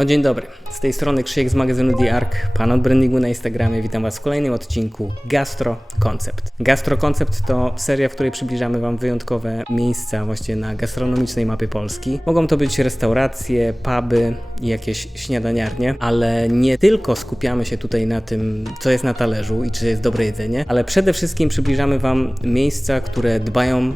No dzień dobry, z tej strony Krzyjek z magazynu The Ark, pan od brandingu na Instagramie. Witam Was w kolejnym odcinku Gastro Concept. Gastro Concept to seria, w której przybliżamy Wam wyjątkowe miejsca właśnie na gastronomicznej mapie Polski. Mogą to być restauracje, puby i jakieś śniadaniarnie, ale nie tylko skupiamy się tutaj na tym, co jest na talerzu i czy jest dobre jedzenie, ale przede wszystkim przybliżamy Wam miejsca, które dbają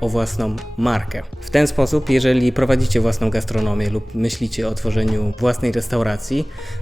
o własną markę. W ten sposób, jeżeli prowadzicie własną gastronomię lub myślicie o tworzeniu własnej restauracji,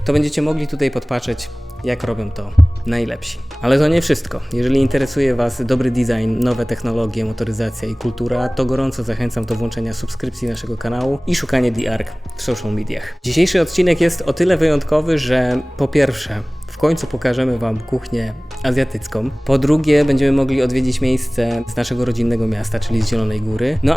to będziecie mogli tutaj podpatrzeć, jak robią to najlepsi. Ale to nie wszystko. Jeżeli interesuje Was dobry design, nowe technologie, motoryzacja i kultura, to gorąco zachęcam do włączenia subskrypcji naszego kanału i szukania The w social mediach. Dzisiejszy odcinek jest o tyle wyjątkowy, że po pierwsze, w końcu pokażemy Wam kuchnię azjatycką. Po drugie, będziemy mogli odwiedzić miejsce z naszego rodzinnego miasta, czyli z Zielonej Góry. No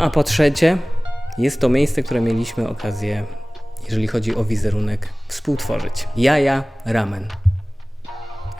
a po trzecie, jest to miejsce, które mieliśmy okazję, jeżeli chodzi o wizerunek, współtworzyć. Jaja Ramen.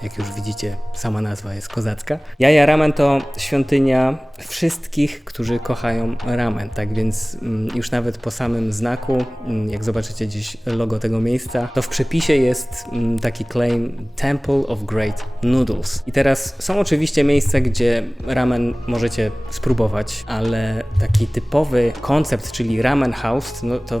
Jak już widzicie, sama nazwa jest kozacka. Jaja Ramen to świątynia wszystkich, którzy kochają ramen. Tak więc mm, już nawet po samym znaku, mm, jak zobaczycie gdzieś logo tego miejsca, to w przepisie jest mm, taki claim Temple of Great Noodles. I teraz są oczywiście miejsca, gdzie ramen możecie spróbować, ale taki typowy koncept, czyli ramen house, no to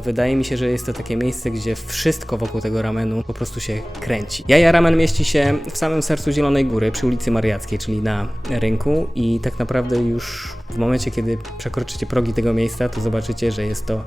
wydaje mi się, że jest to takie miejsce, gdzie wszystko wokół tego ramenu po prostu się kręci. Jaja Ramen mieści się w samym sercu Zielonej Góry, przy ulicy Mariackiej, czyli na rynku i tak naprawdę już w momencie, kiedy przekroczycie progi tego miejsca, to zobaczycie, że jest to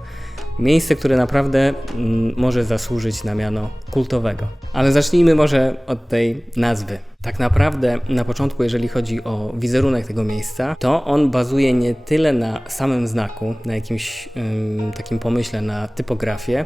miejsce, które naprawdę mm, może zasłużyć na miano kultowego. Ale zacznijmy może od tej nazwy. Tak naprawdę na początku, jeżeli chodzi o wizerunek tego miejsca, to on bazuje nie tyle na samym znaku, na jakimś ym, takim pomyśle na typografię,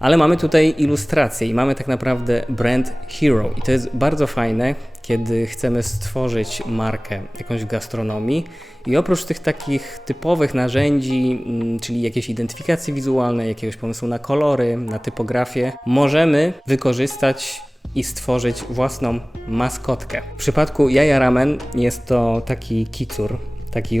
ale mamy tutaj ilustrację i mamy tak naprawdę brand hero. I to jest bardzo fajne, kiedy chcemy stworzyć markę jakąś w gastronomii i oprócz tych takich typowych narzędzi, mm, czyli jakiejś identyfikacji wizualnej, jakiegoś pomysłu na kolory, na typografię, możemy wykorzystać i stworzyć własną maskotkę. W przypadku Jaja Ramen jest to taki kicur, taki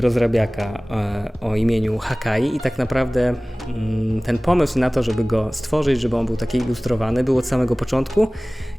rozrabiaka e, o imieniu Hakai i tak naprawdę mm, ten pomysł na to, żeby go stworzyć, żeby on był taki ilustrowany, był od samego początku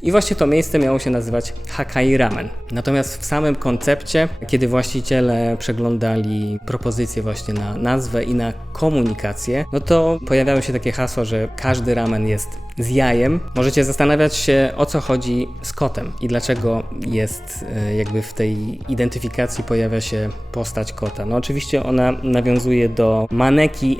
i właśnie to miejsce miało się nazywać Hakai Ramen. Natomiast w samym koncepcie, kiedy właściciele przeglądali propozycje właśnie na nazwę i na komunikację, no to pojawiały się takie hasła, że każdy ramen jest z jajem. Możecie zastanawiać się o co chodzi z kotem i dlaczego jest e, jakby w tej identyfikacji pojawia się postać kota. No oczywiście ona nawiązuje do maneki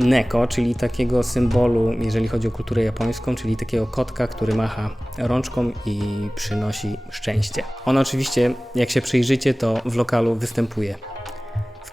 neko, czyli takiego symbolu, jeżeli chodzi o kulturę japońską, czyli takiego kotka, który macha rączką i przynosi szczęście. On oczywiście, jak się przyjrzycie, to w lokalu występuje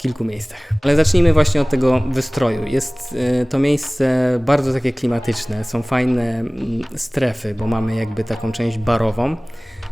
kilku miejscach. Ale zacznijmy właśnie od tego wystroju. Jest y, to miejsce bardzo takie klimatyczne, są fajne mm, strefy, bo mamy jakby taką część barową,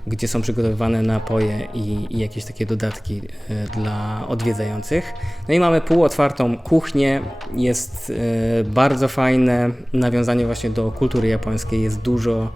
gdzie są przygotowywane napoje i, i jakieś takie dodatki y, dla odwiedzających. No i mamy półotwartą kuchnię, jest y, bardzo fajne nawiązanie właśnie do kultury japońskiej, jest dużo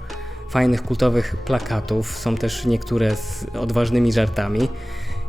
fajnych kultowych plakatów, są też niektóre z odważnymi żartami.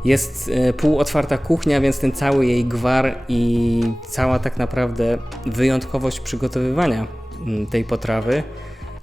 Jest e, półotwarta kuchnia, więc ten cały jej gwar i cała tak naprawdę wyjątkowość przygotowywania mm, tej potrawy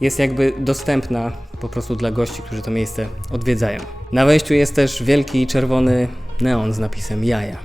jest jakby dostępna po prostu dla gości, którzy to miejsce odwiedzają. Na wejściu jest też wielki czerwony neon z napisem jaja,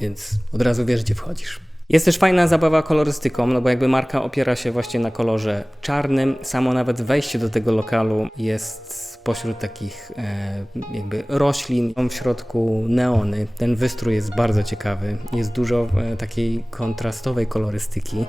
więc od razu wiesz, gdzie wchodzisz. Jest też fajna zabawa kolorystyką, no bo jakby marka opiera się właśnie na kolorze czarnym. Samo nawet wejście do tego lokalu jest pośród takich e, jakby roślin. Są w środku neony. Ten wystrój jest bardzo ciekawy. Jest dużo e, takiej kontrastowej kolorystyki.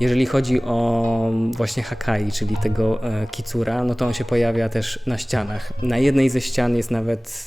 Jeżeli chodzi o właśnie Hakai, czyli tego e, kicura, no to on się pojawia też na ścianach. Na jednej ze ścian jest nawet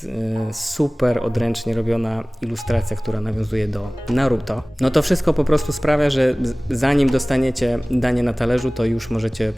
super odręcznie robiona ilustracja, która nawiązuje do Naruto. No to wszystko po prostu sprawia, że zanim dostaniecie danie na talerzu, to już możecie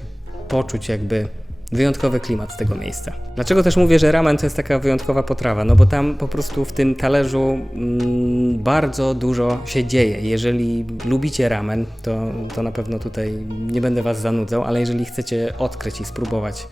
poczuć jakby wyjątkowy klimat tego miejsca. Dlaczego też mówię, że ramen to jest taka wyjątkowa potrawa? No bo tam po prostu w tym talerzu mm, bardzo dużo się dzieje. Jeżeli lubicie ramen, to, to na pewno tutaj nie będę Was zanudzał, ale jeżeli chcecie odkryć i spróbować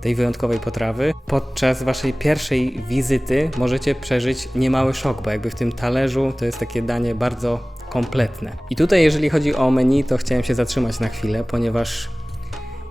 tej wyjątkowej potrawy, podczas Waszej pierwszej wizyty możecie przeżyć niemały szok, bo jakby w tym talerzu to jest takie danie bardzo kompletne. I tutaj jeżeli chodzi o menu, to chciałem się zatrzymać na chwilę, ponieważ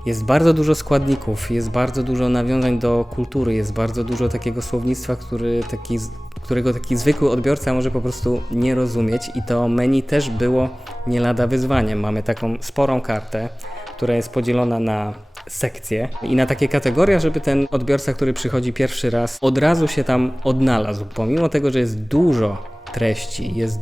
jest bardzo dużo składników, jest bardzo dużo nawiązań do kultury, jest bardzo dużo takiego słownictwa, który taki, którego taki zwykły odbiorca może po prostu nie rozumieć i to menu też było nie lada wyzwaniem. Mamy taką sporą kartę, która jest podzielona na sekcje i na takie kategorie, żeby ten odbiorca, który przychodzi pierwszy raz, od razu się tam odnalazł. Pomimo tego, że jest dużo treści, jest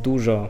dużo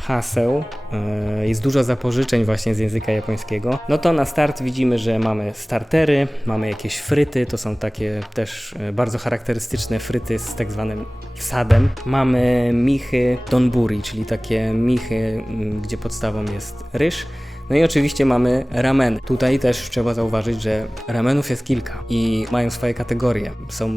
haseł, e, jest dużo zapożyczeń właśnie z języka japońskiego, no to na start widzimy, że mamy startery, mamy jakieś fryty, to są takie też e, bardzo charakterystyczne fryty z tak zwanym wsadem. Mamy michy donburi, czyli takie michy, gdzie podstawą jest ryż. No i oczywiście mamy rameny. Tutaj też trzeba zauważyć, że ramenów jest kilka i mają swoje kategorie. Są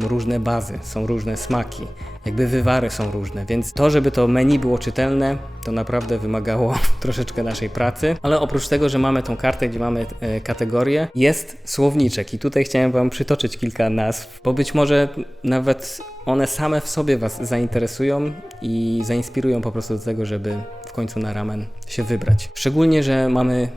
różne bazy, są różne smaki, jakby wywary są różne, więc to, żeby to menu było czytelne, to naprawdę wymagało troszeczkę naszej pracy. Ale oprócz tego, że mamy tą kartę, gdzie mamy e, kategorie, jest słowniczek i tutaj chciałem Wam przytoczyć kilka nazw, bo być może nawet one same w sobie Was zainteresują i zainspirują po prostu do tego, żeby w końcu na ramen się wybrać. Szczególnie, że mamy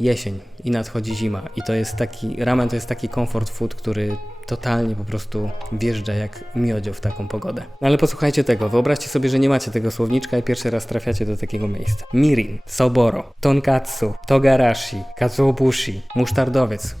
jesień i nadchodzi zima i to jest taki, ramen to jest taki comfort food, który totalnie po prostu wjeżdża jak miodzio w taką pogodę. No ale posłuchajcie tego, wyobraźcie sobie, że nie macie tego słowniczka i pierwszy raz trafiacie do takiego miejsca. Mirin, soboro, tonkatsu, togarashi, katsuobushi, musztardowiec,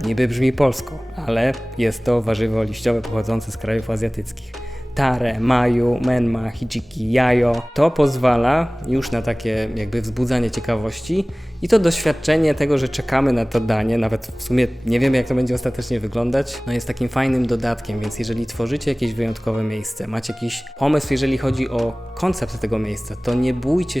Niby brzmi polsko, ale jest to warzywo liściowe pochodzące z krajów azjatyckich. Tare, maju, menma, hichiki, jajo. To pozwala już na takie jakby wzbudzanie ciekawości i to doświadczenie tego, że czekamy na to danie, nawet w sumie nie wiemy jak to będzie ostatecznie wyglądać, no jest takim fajnym dodatkiem, więc jeżeli tworzycie jakieś wyjątkowe miejsce, macie jakiś pomysł, jeżeli chodzi o koncept tego miejsca, to nie bójcie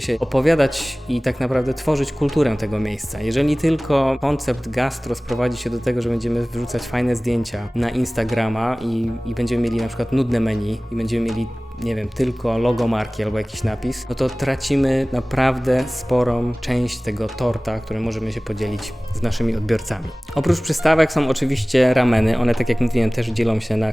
się opowiadać i tak naprawdę tworzyć kulturę tego miejsca. Jeżeli tylko koncept gastro sprowadzi się do tego, że będziemy wrzucać fajne zdjęcia na Instagrama i, i będziemy mieli na przykład nudne menu i będziemy mieli nie wiem, tylko logo marki albo jakiś napis, no to tracimy naprawdę sporą część tego torta, którym możemy się podzielić z naszymi odbiorcami. Oprócz przystawek są oczywiście rameny. One, tak jak mówiłem, też dzielą się na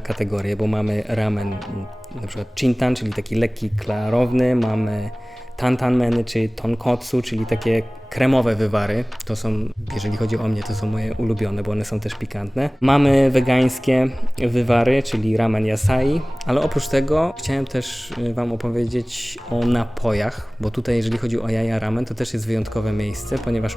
kategorie, bo mamy ramen mm, na przykład chintan, czyli taki lekki, klarowny, mamy tantanmeny czy tonkotsu, czyli takie kremowe wywary. To są, jeżeli chodzi o mnie, to są moje ulubione, bo one są też pikantne. Mamy wegańskie wywary, czyli ramen yasai, ale oprócz tego chciałem też y, Wam opowiedzieć o napojach, bo tutaj, jeżeli chodzi o jaja ramen, to też jest wyjątkowe miejsce, ponieważ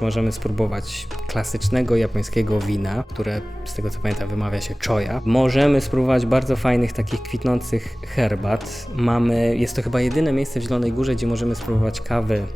możemy spróbować klasycznego japońskiego wina, które z tego co pamiętam wymawia się choya. Możemy spróbować bardzo fajnych takich kwitnących herbat. Mamy, jest to chyba jedyne miejsce w Zielonej Górze, gdzie możemy spróbować kawy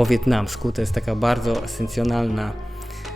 po wietnamsku. To jest taka bardzo esencjonalna,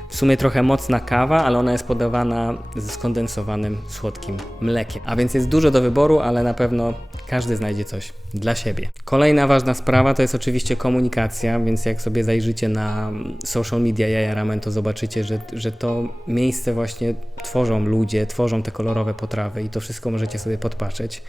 w sumie trochę mocna kawa, ale ona jest podawana ze skondensowanym słodkim mlekiem. A więc jest dużo do wyboru, ale na pewno każdy znajdzie coś dla siebie. Kolejna ważna sprawa to jest oczywiście komunikacja, więc jak sobie zajrzycie na social media Jaja Ramen, to zobaczycie, że, że to miejsce właśnie tworzą ludzie, tworzą te kolorowe potrawy i to wszystko możecie sobie podpatrzeć.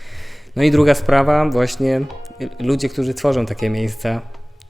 No i druga sprawa, właśnie ludzie, którzy tworzą takie miejsca,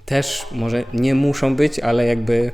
też może nie muszą być, ale jakby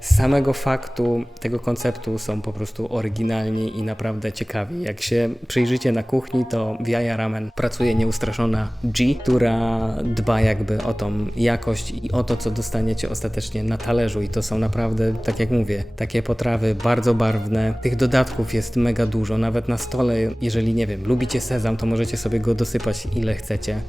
z samego faktu tego konceptu są po prostu oryginalni i naprawdę ciekawi. Jak się przyjrzycie na kuchni, to w Jaja Ramen pracuje nieustraszona G, która dba jakby o tą jakość i o to, co dostaniecie ostatecznie na talerzu i to są naprawdę, tak jak mówię, takie potrawy bardzo barwne. Tych dodatków jest mega dużo, nawet na stole, jeżeli nie wiem, lubicie sezam, to możecie sobie go dosypać ile chcecie.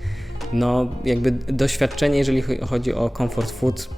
No, jakby doświadczenie, jeżeli chodzi o comfort food,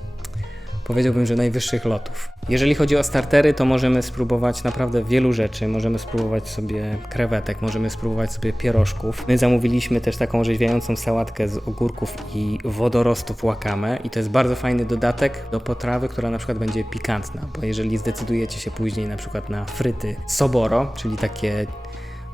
powiedziałbym, że najwyższych lotów. Jeżeli chodzi o startery, to możemy spróbować naprawdę wielu rzeczy. Możemy spróbować sobie krewetek, możemy spróbować sobie pierożków. My zamówiliśmy też taką orzeźwiającą sałatkę z ogórków i wodorostów wakame i to jest bardzo fajny dodatek do potrawy, która na przykład będzie pikantna, bo jeżeli zdecydujecie się później na przykład na fryty soboro, czyli takie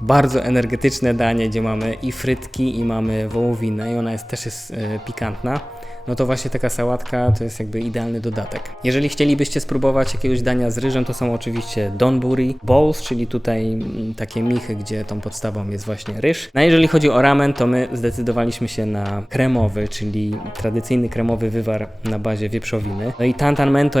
bardzo energetyczne danie, gdzie mamy i frytki, i mamy wołowinę, i ona jest, też jest e, pikantna, no to właśnie taka sałatka to jest jakby idealny dodatek. Jeżeli chcielibyście spróbować jakiegoś dania z ryżem, to są oczywiście donburi bowls, czyli tutaj mm, takie michy, gdzie tą podstawą jest właśnie ryż. No a jeżeli chodzi o ramen, to my zdecydowaliśmy się na kremowy, czyli tradycyjny kremowy wywar na bazie wieprzowiny. No i tantan men to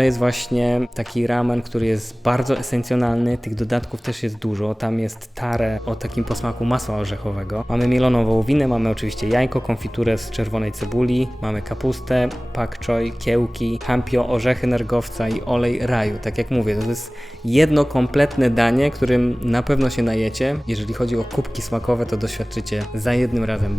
jest właśnie taki ramen, który jest bardzo esencjonalny, tych dodatków też jest dużo. Tam jest tare o takim posmaku masła orzechowego. Mamy mieloną wołowinę, mamy oczywiście jajko, konfiturę z czerwonej cebuli, mamy kapustę, kapustę, pak choi, kiełki, hampio, orzechy nergowca i olej raju. Tak jak mówię, to jest jedno kompletne danie, którym na pewno się najecie. Jeżeli chodzi o kubki smakowe, to doświadczycie za jednym razem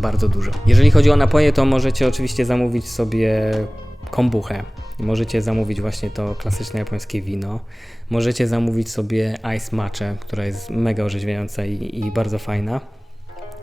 bardzo dużo. Jeżeli chodzi o napoje, to możecie oczywiście zamówić sobie kombuchę. Możecie zamówić właśnie to klasyczne japońskie wino. Możecie zamówić sobie ice matcha, która jest mega orzeźwiająca i, i bardzo fajna.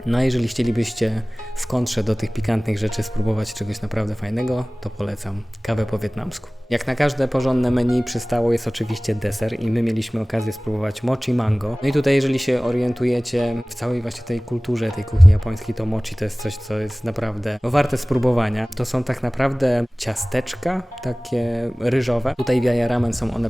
No a jeżeli chcielibyście w kontrze do tych pikantnych rzeczy spróbować czegoś naprawdę fajnego, to polecam kawę po wietnamsku. Jak na każde porządne menu przystało jest oczywiście deser i my mieliśmy okazję spróbować mochi mango. No i tutaj jeżeli się orientujecie w całej właśnie tej kulturze tej kuchni japońskiej, to mochi to jest coś, co jest naprawdę warte spróbowania. To są tak naprawdę ciasteczka takie ryżowe. Tutaj w jaja ramen są one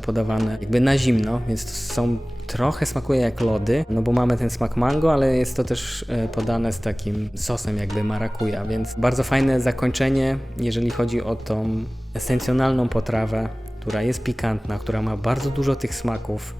podawane jakby na zimno, więc to są trochę smakuje jak lody, no bo mamy ten smak mango, ale jest to też e, podane z takim sosem jakby marakuja, więc bardzo fajne zakończenie, jeżeli chodzi o tą esencjonalną potrawę, która jest pikantna, która ma bardzo dużo tych smaków.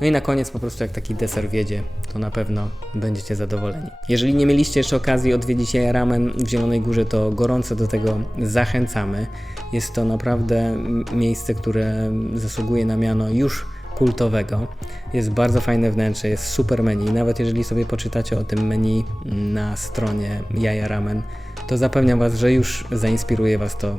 No i na koniec po prostu jak taki deser wiedzie, to na pewno będziecie zadowoleni. Jeżeli nie mieliście jeszcze okazji odwiedzić Jaja Ramen w Zielonej Górze, to gorąco do tego zachęcamy. Jest to naprawdę miejsce, które zasługuje na miano już kultowego. Jest bardzo fajne wnętrze, jest super menu. Nawet jeżeli sobie poczytacie o tym menu na stronie Jaja Ramen, to zapewniam Was, że już zainspiruje Was to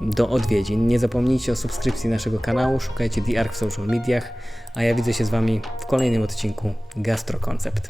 do odwiedzin. Nie zapomnijcie o subskrypcji naszego kanału, szukajcie The Ark w social mediach, a ja widzę się z Wami w kolejnym odcinku Gastro Concept.